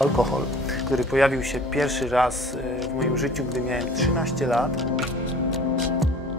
Alkohol, który pojawił się pierwszy raz y, w moim życiu, gdy miałem 13 lat.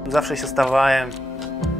Zawsze się stawałem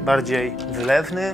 bardziej wylewny, e,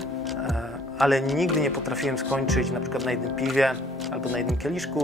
ale nigdy nie potrafiłem skończyć na przykład na jednym piwie albo na jednym kieliszku.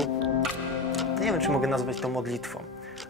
Nie wiem, czy mogę nazwać to modlitwą,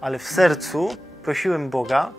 ale w sercu prosiłem Boga,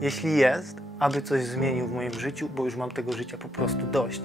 jeśli jest, aby coś zmienił w moim życiu, bo już mam tego życia po prostu dość.